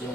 Да.